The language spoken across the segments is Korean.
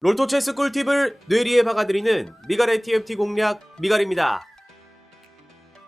롤토체스 꿀팁을 뇌리에 박아드리는 미갈의 TFT 공략 미갈입니다.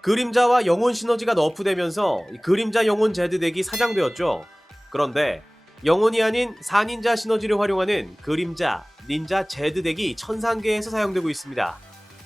그림자와 영혼 시너지가 너프되면서 이 그림자 영혼 제드 덱이 사장되었죠. 그런데 영혼이 아닌 4닌자 시너지를 활용하는 그림자, 닌자 제드 덱이 천상계에서 사용되고 있습니다.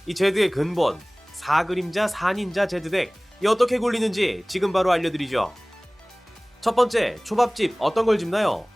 이 제드의 근본 4그림자 4닌자 제드 덱 이 어떻게 굴리는지 지금 바로 알려드리죠. 첫 번째, 초밥집 어떤 걸 집나요?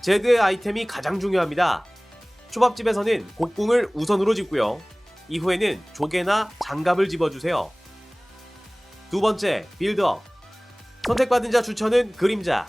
제드의 아이템이 가장 중요합니다. 초밥집에서는 곡궁을 우선으로 집고요. 이후에는 조개나 장갑을 집어주세요. 두 번째, 빌드업. 선택받은 자 추천은 그림자.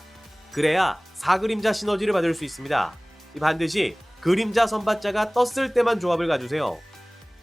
그래야 4그림자 시너지를 받을 수 있습니다. 이 반드시 그림자 선받자가 떴을 때만 조합을 가주세요.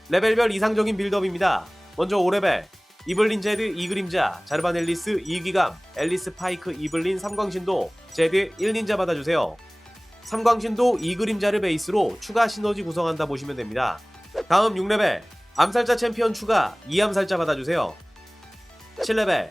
레벨별 이상적인 빌드업입니다. 먼저 5레벨. 이블린 제드 2그림자, 자르반 앨리스 2기감, 앨리스 파이크 이블린 3광신도, 제드 1닌자 받아주세요. 삼광신도 이 그림자를 베이스로 추가 시너지 구성한다 보시면 됩니다. 다음 6레벨 암살자 챔피언 추가 2암살자 받아주세요. 7레벨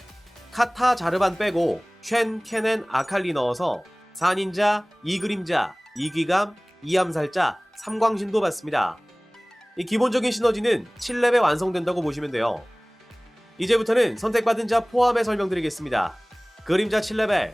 카타 자르반 빼고 쉔, 케넨, 아칼리 넣어서 4닌자, 2그림자, 2기감, 2암살자, 3광신도 받습니다. 이 기본적인 시너지는 7레벨 완성된다고 보시면 돼요. 이제부터는 선택받은 자 포함해 설명드리겠습니다. 그림자 7레벨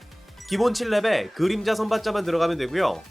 기본 7레벨 그림자 선받자만 들어가면 되고요.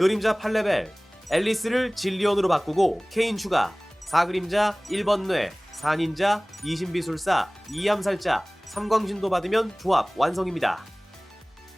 그림자 8레벨 앨리스를 진리언으로 바꾸고 케인 추가 4그림자 1번 뇌 4닌자 2신비술사 2암살자 3광신도 받으면 조합 완성입니다.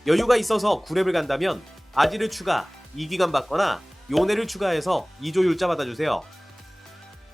여유가 있어서 9렙을 간다면 아지를 추가 2기간 받거나 요네를 추가해서 2조율자 받아주세요.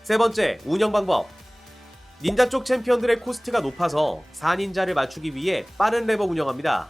세 번째 운영 방법 닌자 쪽 챔피언들의 코스트가 높아서 4닌자를 맞추기 위해 빠른 레버 운영합니다.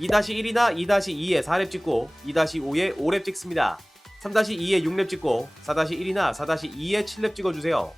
2-1이나 2-2에 4렙 찍고 2-5에 5렙 찍습니다. 3-2에 6렙 찍고 4-1이나 4-2에 7렙 찍어주세요.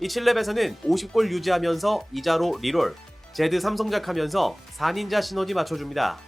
이 7렙에서는 50골 유지하면서 이자로 리롤, 제드 삼성작 하면서 4닌자 시너지 맞춰줍니다.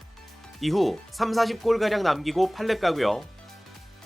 이후 3, 40골가량 남기고 8렙 가고요.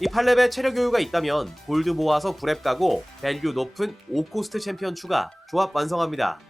이 8렙에 체력 여유가 있다면 골드 모아서 9렙 가고 밸류 높은 5코스트 챔피언 추가, 조합 완성합니다.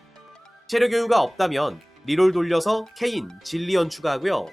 체력 여유가 없다면 리롤 돌려서 케인, 진리언 추가하고요.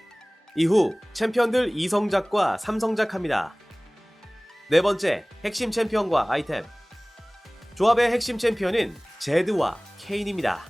이후 챔피언들 2성작과 3성작 합니다. 네 번째, 핵심 챔피언과 아이템. 조합의 핵심 챔피언은 제드와 케인입니다.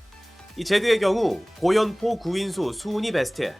이 제드의 경우 고연포 구인수 수운이 베스트.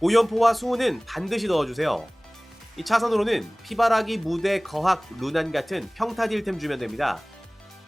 고연포와 수운은 반드시 넣어주세요. 이 차선으로는 피바라기 무대 거학 루난 같은 평타 딜템 주면 됩니다.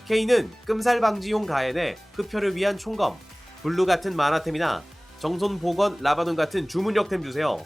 케인은 끔살 방지용 가엔에 흡혈을 위한 총검, 블루 같은 만화템이나 정손 복원 라바돈 같은 주문력템 주세요.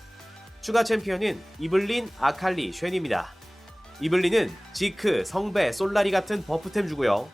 추가 챔피언은 이블린, 아칼리, 쉔입니다. 이블린은 지크, 성배, 솔라리 같은 버프템 주고요.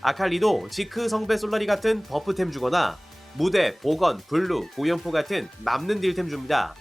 아칼리도 지크, 성배, 솔라리 같은 버프템 주거나 무대, 복원, 블루, 고연포 같은 남는 딜템 줍니다.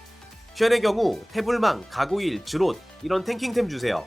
쉔의 경우 태블망, 가고일, 드롯 이런 탱킹템 주세요.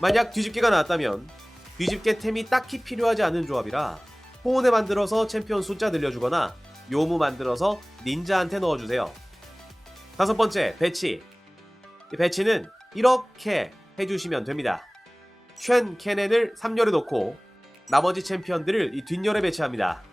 만약 뒤집개가 나왔다면 뒤집개 템이 딱히 필요하지 않은 조합이라 호운에 만들어서 챔피언 숫자 늘려주거나 요무 만들어서 닌자한테 넣어주세요. 다섯 번째, 배치. 이 배치는 이렇게 해주시면 됩니다. 쉔 케넨을 3열에 놓고 나머지 챔피언들을 이 뒷열에 배치합니다.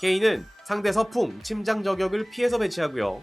케인은 상대 서풍, 침장 저격을 피해서 배치하고요.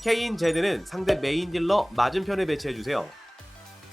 케인 제드는 상대 메인 딜러 맞은편에 배치해주세요.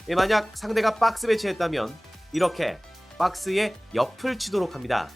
예, 만약 상대가 박스 배치했다면 이렇게 박스의 옆을 치도록 합니다.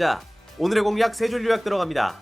자, 오늘의 공략 세 줄 요약 들어갑니다.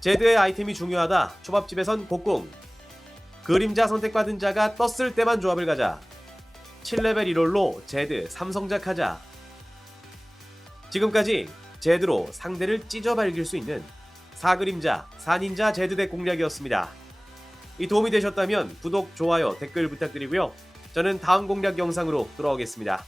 제드의 아이템이 중요하다. 초밥집에선 곡궁. 그림자 선택받은 자가 떴을 때만 조합을 가자. 7레벨 1롤로 제드 삼성작 하자. 지금까지 제드로 상대를 찢어 발길 수 있는 4그림자, 4닌자 제드덱 공략이었습니다. 이 도움이 되셨다면 구독, 좋아요, 댓글 부탁드리고요. 저는 다음 공략 영상으로 돌아오겠습니다.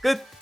끝!